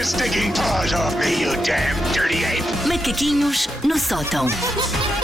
your stinking paws off me, you damn dirty ape! Macaquinhos no sótão.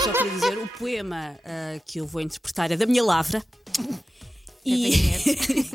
Só queria dizer, o poema ah, que eu vou interpretar é da minha lavra. E,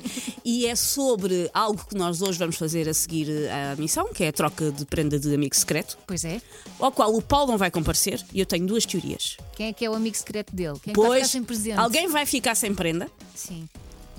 e é sobre algo que nós hoje vamos fazer a seguir à missão, que é a troca de prenda de amigo secreto, Pois é. ao qual o Paulo não vai comparecer, e eu tenho duas teorias. Quem é que é o amigo secreto dele? Quem é que vai ficar Pois, sem presente? alguém vai ficar sem prenda, Sim.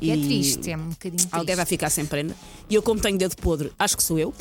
E é triste, é um bocadinho triste. alguém vai ficar sem prenda, e eu, como tenho dedo podre, acho que sou eu.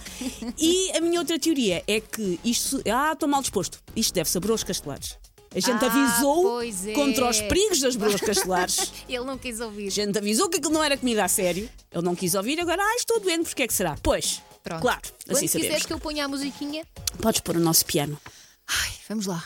E a minha outra teoria é que isto. Ah, estou mal disposto. Isto deve ser broas castelares. A gente Ah, avisou é. contra os perigos das broas castelares. Ele não quis ouvir. A gente avisou que aquilo não era comida a sério. Ele não quis ouvir, agora, ah, estou doente, porque é que será? Pois, Pronto. claro, Quando assim quiseres sabemos. que eu ponha a musiquinha, Podes pôr o nosso piano. ai, vamos lá.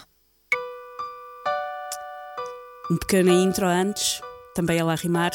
Um pequena intro antes, também ela a rimar.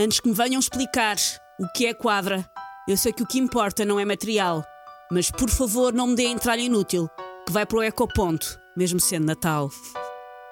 Antes que me venham explicar o que é quadra, eu sei que o que importa não é material, mas por favor não me dê entralha inútil, que vai para o ecoponto, mesmo sendo Natal.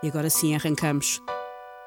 E agora sim arrancamos.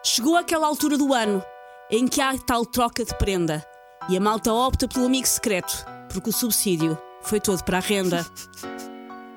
Chegou aquela altura do ano em que há tal troca de prenda e a malta opta pelo amigo secreto, porque o subsídio foi todo para a renda.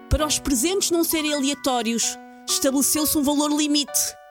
Para os presentes não serem aleatórios, estabeleceu-se um valor limite.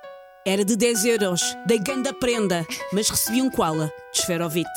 Era de 10 euros, da ganda prenda, mas recebi um koala de esferovite.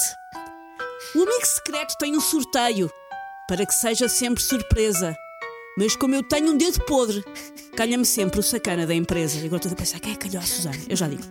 O amigo secreto tem um sorteio, para que seja sempre surpresa. Mas como eu tenho um dedo podre, calha-me sempre o sacana da empresa. E agora estou a pensar, quem é calhou a Susana? Eu já digo.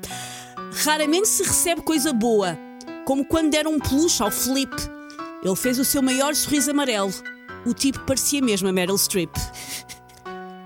Raramente se recebe coisa boa, como quando deram um peluche ao Felipe. Ele fez o seu maior sorriso amarelo. O tipo parecia mesmo a Meryl Streep.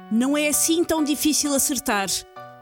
Não é assim tão difícil acertar,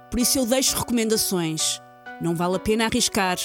por isso eu deixo recomendações. Não vale a pena arriscar.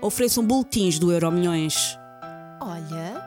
Ofereçam boletins do Euro Milhões. Olha,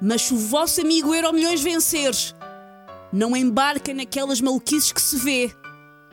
Mas se o vosso amigo Euro Milhões vencer, não embarquem naquelas maluquices que se vê.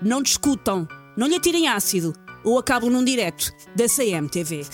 Não discutam, não lhe atirem ácido ou acabam num direto da CMTV.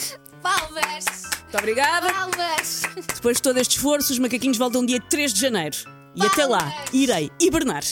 palmas! Muito obrigada. Palmas! Depois de todo este esforço, os macaquinhos voltam dia 3 de janeiro. E até lá, irei hibernar.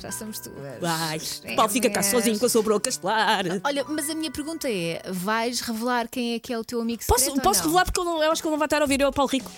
Já somos duas. Vai, É o Paulo fica cá sozinho com a sua broca estelar. Olha, mas a minha pergunta é: vais revelar quem é que é o teu amigo secreto? Posso, ou posso não? revelar porque eu, não- eu acho que ele não vai estar a ouvir, é o Paulo Rico.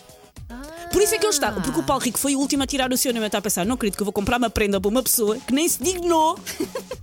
Por isso é que ele está, porque o Paulo Rico foi o último a tirar o seu nome. Eu estava a pensar, não acredito que eu vou comprar uma prenda para uma pessoa que nem se dignou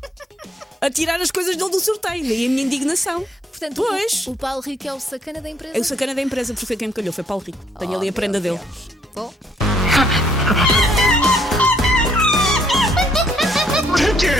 a tirar as coisas dele do sorteio. Daí a minha indignação. Portanto, Pois. o, o Paulo Rico é o sacana da empresa. É o sacana da empresa, porque foi quem me calhou, foi Paulo Rico. Tenho Oh, ali a prenda meu dele. Bom,